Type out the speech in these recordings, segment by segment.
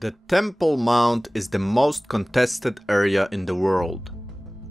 The Temple Mount is the most contested area in the world.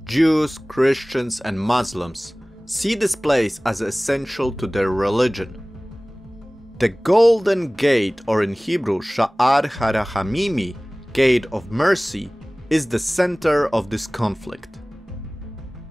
Jews, Christians and Muslims see this place as essential to their religion. The Golden Gate or in Hebrew Sha'ar Harahamimi, Gate of Mercy, is the center of this conflict.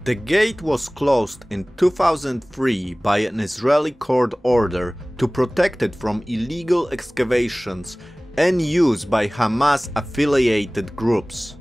The gate was closed in 2003 by an Israeli court order to protect it from illegal excavations and used by Hamas affiliated groups.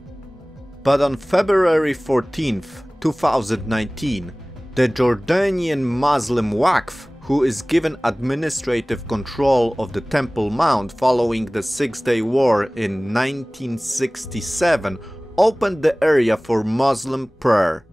But on February 14, 2019, the Jordanian Muslim Waqf, who is given administrative control of the Temple Mount following the Six Day War in 1967, opened the area for Muslim prayer.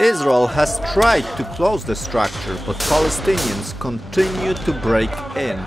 Israel has tried to close the structure, but Palestinians continue to break in.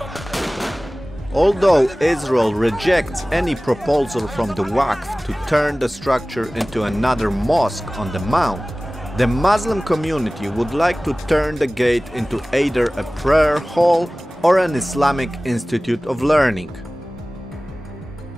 Although Israel rejects any proposal from the Waqf to turn the structure into another mosque on the mount, the Muslim community would like to turn the gate into either a prayer hall or an Islamic institute of learning.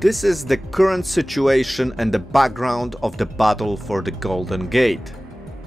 This is the current situation and the background of the battle for the Golden Gate.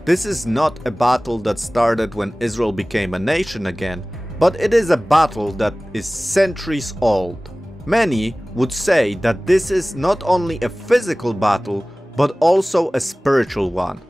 This is not a battle that started when Israel became a nation again, but it is a battle that is centuries old. Many would say that this is not only a physical battle, but also a spiritual one.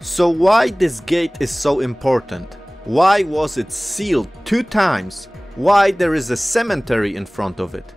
So why this gate is so important? Why was it sealed two times? Why there is a cemetery in front of it?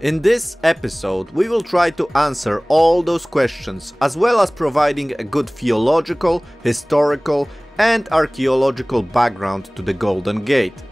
In this episode, we will try to answer all those questions, as well as providing a good theological, historical and archaeological background to the Golden Gate.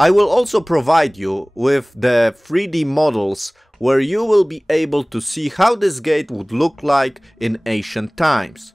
I will also provide you with the 3D models where you will be able to see how this gate would look like in ancient times.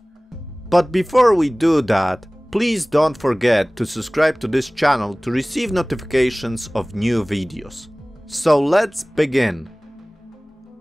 But before we do that, please don't forget to subscribe to this channel to receive notifications of new videos. So let's begin.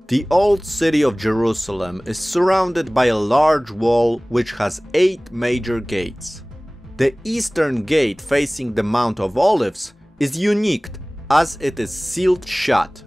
The old city of Jerusalem is surrounded by a large wall which has 8 major gates. The eastern gate facing the Mount of Olives is unique as it is sealed shut.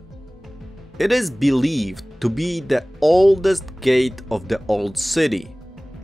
It is believed to be the oldest gate of the old city.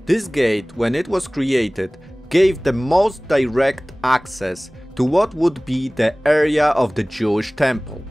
This gate, when it was created, gave the most direct access to what would be the area of the Jewish temple.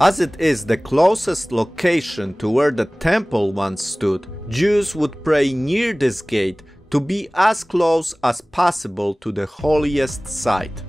As it is the closest location to where the temple once stood, Jews would pray near this gate to be as close as possible to the holiest site.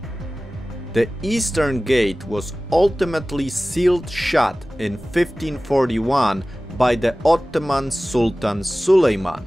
The eastern gate was ultimately sealed shut in 1541 by the Ottoman Sultan Suleiman.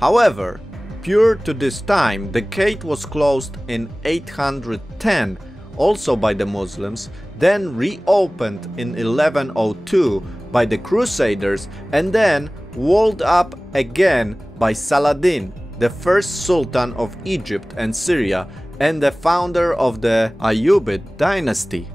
However, prior to this time, the gate was closed in 810 also by the Muslims, then reopened in 1102 by the Crusaders and then walled up again by Saladin, the first Sultan of Egypt and Syria and the founder of the Ayyubid dynasty.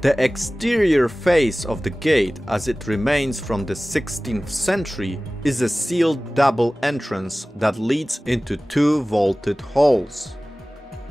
The exterior face of the gate as it remains from the 16th century is a sealed double entrance that leads into two vaulted halls.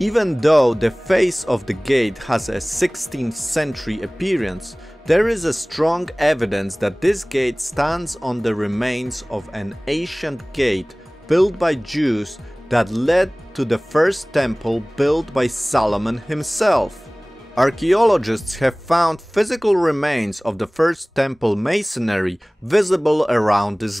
Even though the face of the gate has a 16th century appearance, there is a strong evidence that this gate stands on the remains of an ancient gate built by Jews that led to the first temple built by Solomon himself. Archaeologists have found physical remains of the first temple masonry visible around this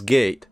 gate.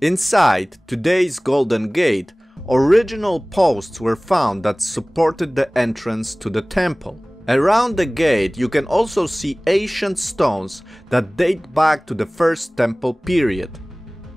Inside today's Golden Gate, original posts were found that supported the entrance to the temple. Around the gate you can also see ancient stones that date back to the first temple period.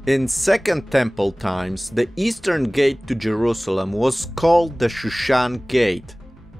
In Second Temple times, the eastern gate to Jerusalem was called the Shushan Gate.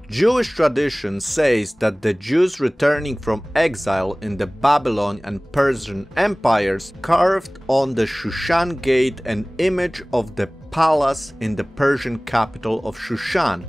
Jewish tradition says that the Jews returning from exile in the Babylon and Persian empires carved on the Shushan Gate an image of the palace in the Persian capital of Shushan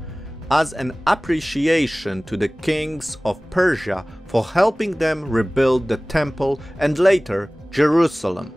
as an appreciation to the kings of Persia for helping them rebuild the temple and later Jerusalem.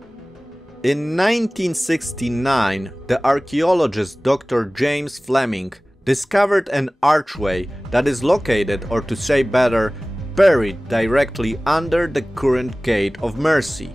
In 1969, the archaeologist Dr. James Fleming discovered an archway that is located, or to say better, buried directly under the current Gate of Mercy.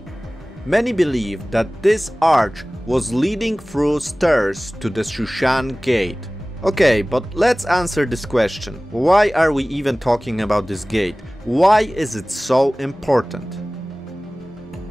Many believe that this arch was leading through stairs to the Shushan Gate. Okay, but let's answer this question. Why are we even talking about this gate? Why is it so important?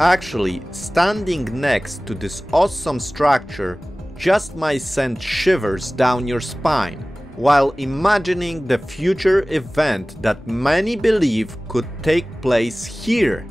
Actually, standing next to this awesome structure just might send shivers down your spine, while imagining the future event that many believe could take place here.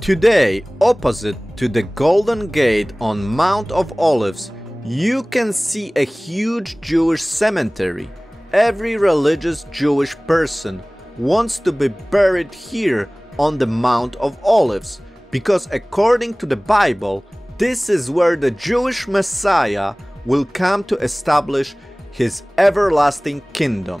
Today, opposite to the Golden Gate on Mount of Olives, you can see a huge Jewish cemetery. Every religious Jewish person wants to be buried here on the Mount of Olives because according to the Bible, this is where the Jewish Messiah will come to establish his everlasting kingdom.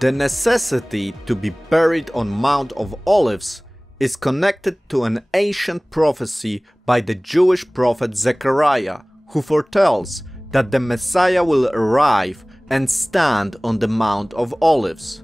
The necessity to be buried on Mount of Olives is connected to an ancient prophecy by the Jewish prophet Zechariah, who foretells that the Messiah will arrive and stand on the Mount of Olives.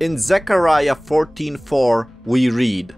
In Zechariah 14:4 we read,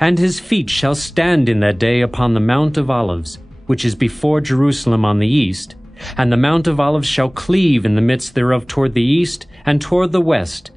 and his feet shall stand in that day upon the Mount of Olives, which is before Jerusalem on the east. And the Mount of Olives shall cleave in the midst thereof toward the east and toward the west.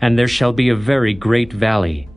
And there shall be a very great valley.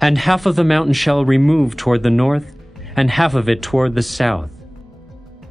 And half of the mountain shall remove toward the north, and half of it toward the south.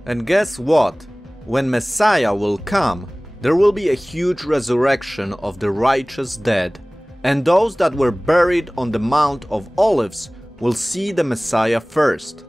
And guess what? When Messiah will come, there will be a huge resurrection of the righteous dead and those that were buried on the Mount of Olives will see the Messiah first.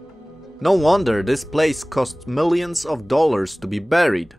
No wonder this place cost millions of dollars to be buried.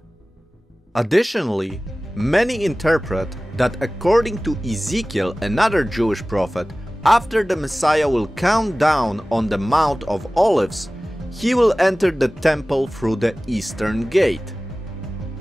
Additionally, many interpret that according to Ezekiel, another Jewish prophet, after the Messiah will count down on the Mount of Olives, he will enter the temple through the eastern gate.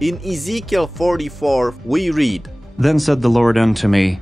In Ezekiel 44 we read, Then said the Lord unto me,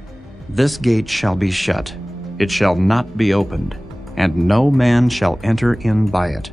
this gate shall be shut, it shall not be opened, and no man shall enter in by it,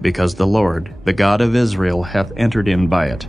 because the Lord, the God of Israel, hath entered in by it.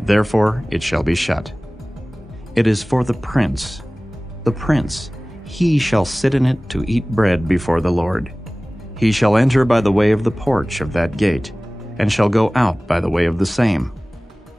Therefore it shall be shut. It is for the prince, the prince, he shall sit in it to eat bread before the Lord. He shall enter by the way of the porch of that gate, and shall go out by the way of the same.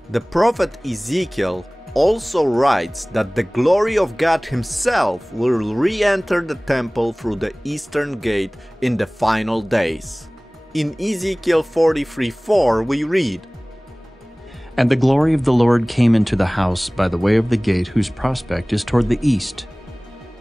The prophet Ezekiel also writes that the glory of God himself will re-enter the temple through the eastern gate in the final days. In Ezekiel 43:4 we read, And the glory of the Lord came into the house by the way of the gate whose prospect is toward the east.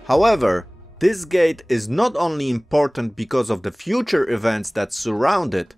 However, this gate is not only important because of the future events that surround it,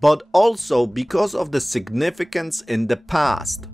but also because of the significance in the past.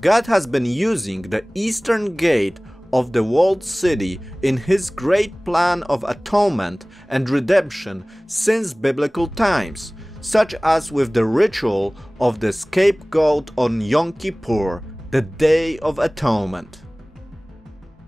God has been using the eastern gate of the walled city in his great plan of atonement and redemption since biblical times, such as with the ritual of the scapegoat on Yom Kippur, the Day of Atonement.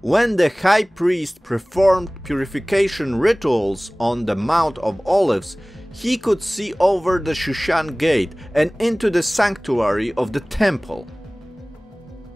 When the high priest performed purification rituals on the Mount of Olives, he could see over the Shushan gate and into the sanctuary of the temple.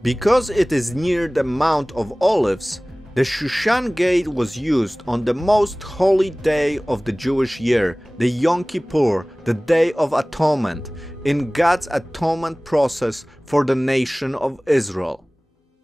Because it is near the Mount of Olives, the Shushan Gate was used on the most holy day of the Jewish year, the Yom Kippur, the Day of Atonement, in God's atonement process for the nation of Israel.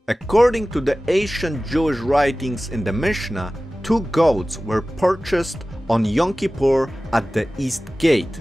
According to the ancient Jewish writings in the Mishnah, two goats were purchased on Yom Kippur at the East Gate.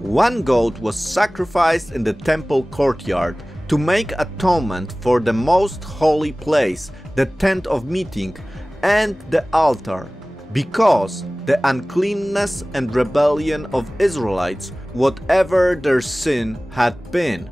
One goat was sacrificed in the temple courtyard to make atonement for the most holy place, the tent of meeting, and the altar, because the uncleanness and rebellion of Israelites, whatever their sin had been.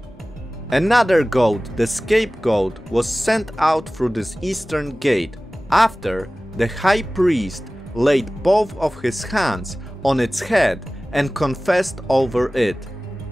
Another goat, the scapegoat, was sent out through this eastern gate after the high priest laid both of his hands on its head and confessed over it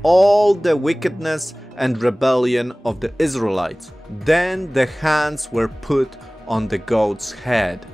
all the wickedness and rebellion of the Israelites. Then the hands were put on the goat's head.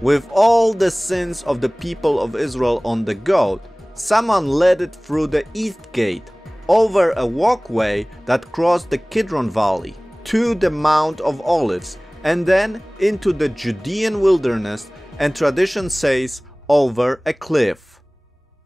With all the sins of the people of Israel on the goat, someone led it through the east gate, over a walkway that crossed the Kidron Valley, to the Mount of Olives, and then into the Judean wilderness, and tradition says over a cliff.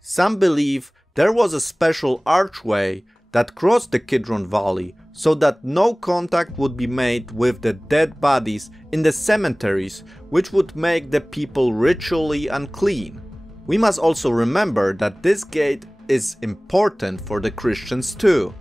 Some believe there was a special archway that crossed the Kidron Valley so that no contact would be made with the dead bodies in the cemeteries, which would make the people ritually unclean. We must also remember that this gate is important for the Christians too.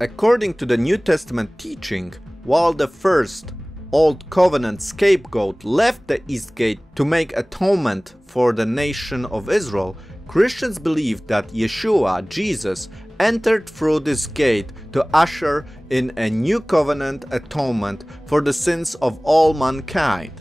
According to the New Testament teaching, while the first Old Covenant scapegoat left the East Gate to make atonement for the nation of Israel, Christians believe that Yeshua, Jesus, entered through this gate to usher in a new covenant atonement for the sins of all mankind.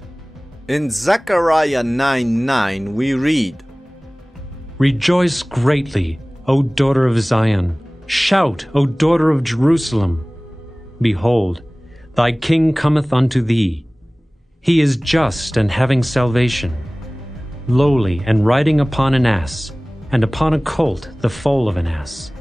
In Zechariah 9 9, we read, Rejoice greatly, O daughter of Zion. Shout, O daughter of Jerusalem. Behold, thy king cometh unto thee. He is just and having salvation, lowly and riding upon an ass, and upon a colt the foal of an ass.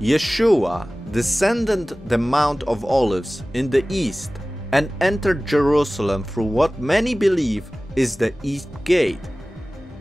Yeshua descended the Mount of Olives in the east and entered Jerusalem through what many believe is the East Gate.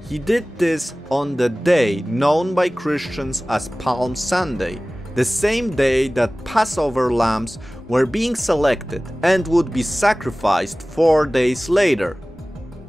He did this on the day known by Christians as Palm Sunday, the same day that Passover lambs were being selected and would be sacrificed four days later.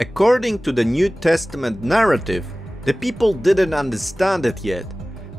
According to the New Testament narrative, the people didn't understand it yet,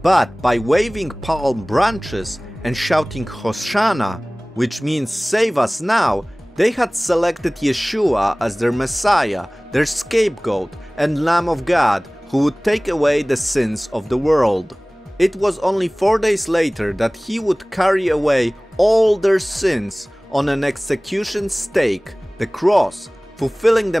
but by waving palm branches and shouting Hosanna, which means save us now, they had selected Yeshua as their Messiah, their scapegoat and Lamb of God who would take away the sins of the world. It was only four days later that he would carry away all their sins on an execution stake, the cross, fulfilling the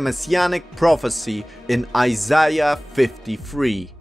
messianic prophecy in Isaiah 53.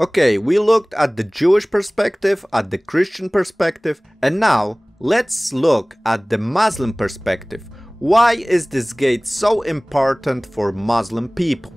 Okay, we looked at the Jewish perspective, at the Christian perspective, and now let's look at the Muslim perspective. Why is this gate so important for Muslim people?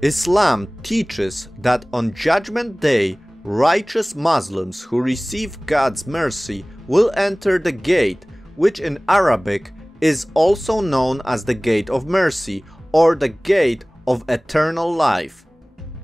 Islam teaches that on Judgment Day, righteous Muslims who receive God's mercy will enter the gate, which in Arabic is also known as the Gate of Mercy or the Gate of Eternal Life.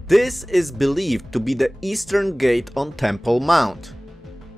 This is believed to be the eastern gate on Temple Mount.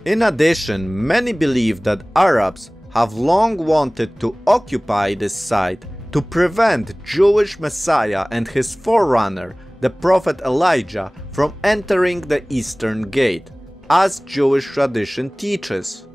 In addition, many believe that Arabs have long wanted to occupy this site to prevent Jewish Messiah and his forerunner, the prophet Elijah, from entering the eastern gate, as Jewish tradition teaches.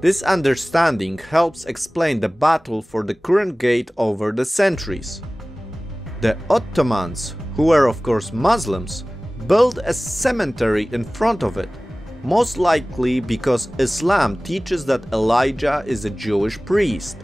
This understanding helps explain the battle for the current gate over the centuries. The Ottomans, who were of course Muslims, built a cemetery in front of it, most likely because Islam teaches that Elijah is a Jewish priest.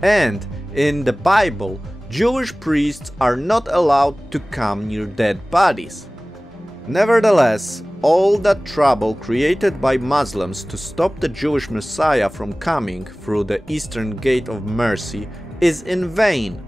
And in the Bible, Jewish priests are not allowed to come near dead bodies. Nevertheless, all that trouble created by Muslims to stop the Jewish Messiah from coming through the Eastern Gate of Mercy is in vain.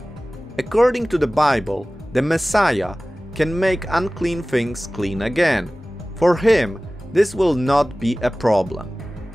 According to the Bible, the Messiah can make unclean things clean again. For him, this will not be a problem.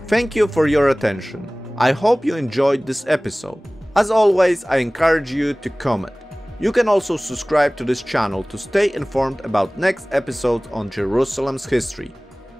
Thank you for your attention. I hope you enjoyed this episode. As always, I encourage you to comment. You can also subscribe to this channel to stay informed about next episodes on Jerusalem's history.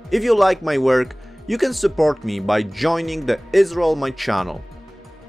If you like my work, you can support me by joining the Israel My channel.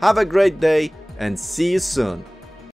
Have a great day and see you soon.